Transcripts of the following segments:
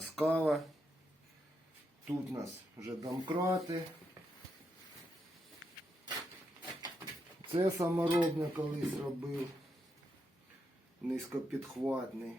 скала. Тут у нас вже домкрати. Це саморобне колись робив. Низькопідхватний.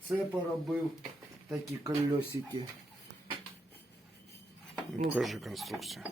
Це поробив такі колесики. Ну, Покажи конструкцію.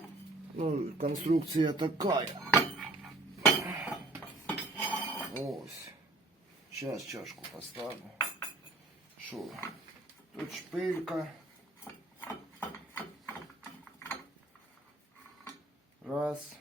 Ну, конструкція така. Ось. Зараз чашку поставлю. Що? Тут шпилька. Раз.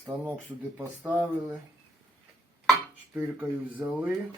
Станок сюди поставили. Шпилькою взяли.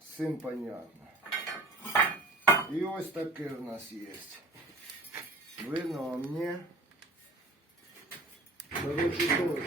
Всім понятно. І ось таке в нас є. Видно вам мне. Короче, тоже.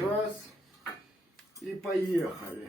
Раз. И поехали.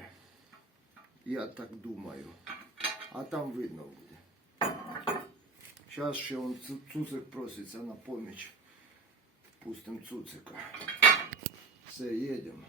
Я так думаю. А там видно буде. Сейчас ще он цуцик проситься на поміч. Пустим цуцика. Все, їдемо.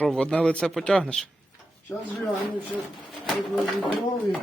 Що, в одне лице потягнеш? Предложу новый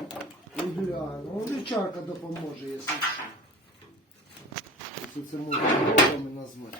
и гляну. Ну, вівчарка допоможе, якщо що. Якщо це можна дровами назвати.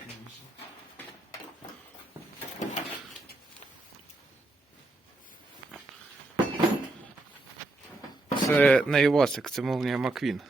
Це не Івасик, це молнія Маквін.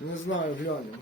Не знаю, глянемо.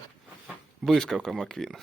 Блискавка Маквін.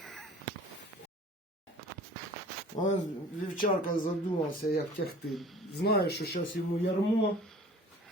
Он вівчарка задумався, як тягти. Знає, що зараз йому ярмо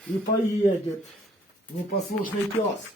і поїде. Непослушний пес.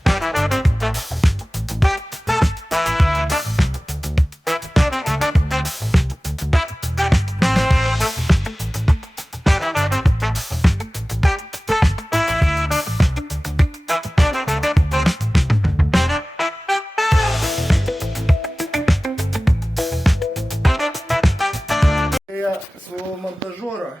Свого монтажера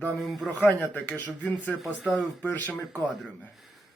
дам йому прохання таке, щоб він це поставив першими кадрами.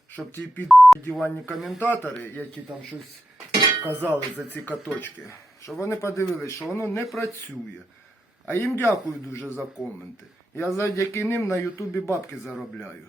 Щоб ті під диванні коментатори, які там щось казали за ці каточки, щоб вони подивились, що воно не працює. А їм дякую дуже за коменти. Я завдяки ним на Ютубі бабки заробляю.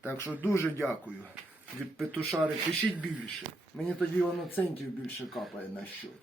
Так що дуже дякую. Від петушари пишіть більше. Мені тоді воно центів більше капає на счет.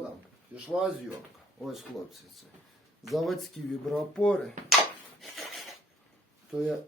Там? Пішла зйомка. Ось хлопці це. Заводські віброопори. То я.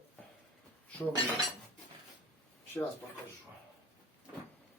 Що буде? Зараз покажу.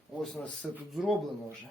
Ось у нас все тут зроблено вже.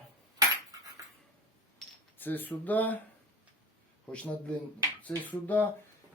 Це сюди. Хоч на длин. Це сюди.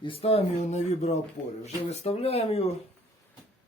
І ставимо його на віброопори. Вже виставляємо його.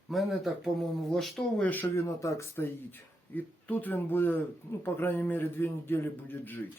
Мене так, по-моєму, влаштовує, що він отак стоїть. І тут він буде, ну, по крайній мірі, дві неділі буде жити.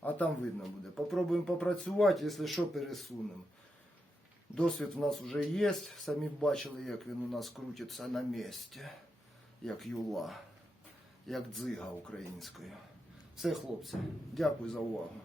А там видно буде. Попробуємо попрацювати, якщо що, пересунемо. Досвід в нас вже є. Самі бачили, як він у нас крутиться на місці, як юла, як дзига українською. Все, хлопці, дякую за увагу.